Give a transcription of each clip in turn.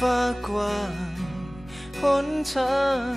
ฟ้ากว้างหนทาง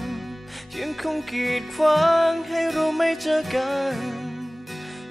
ยังคงกีดขวางให้เราไม่เจอกัน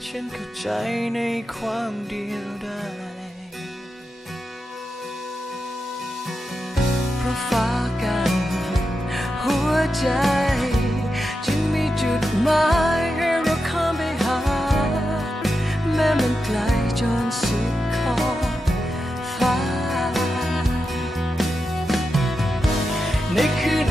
ฉันเข้าใจในความเดียวดายเพราะฟ้ากันหัวใจ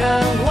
คื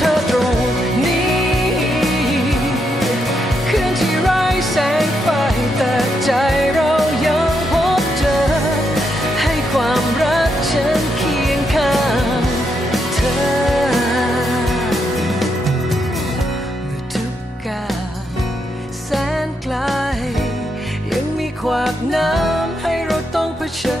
ขวากน้ำให้เราต้องเผชิ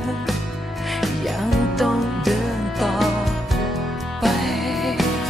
ญ ยังต้องเดินต่อไป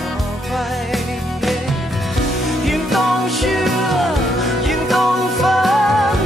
ต่อไป ยังต้องเชื่อ ยังต้องฝัน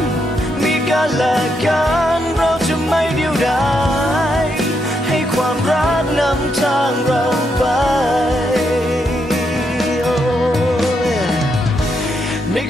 มีกันและกันเราจะไม่เดียวดาย ให้ความรักนำทางเราไป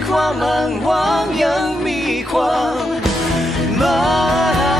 ความอ้างว้างยังมีความหมาย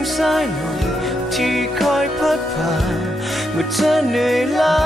งสายลมที่คอยพัดผ่าน เมื่อเธอเหนื่อยล้า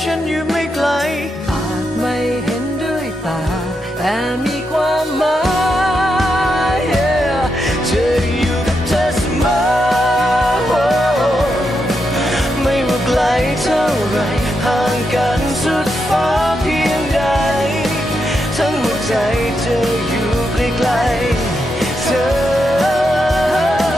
ฉันอยู่ไม่ไกล